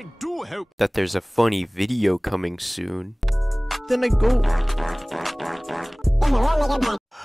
I do hope that there's a funny video coming soon. Then I go.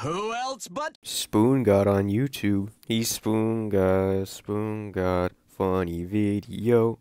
who else but Spoon God on YouTube. He Spoon God, Spoon God, funny video.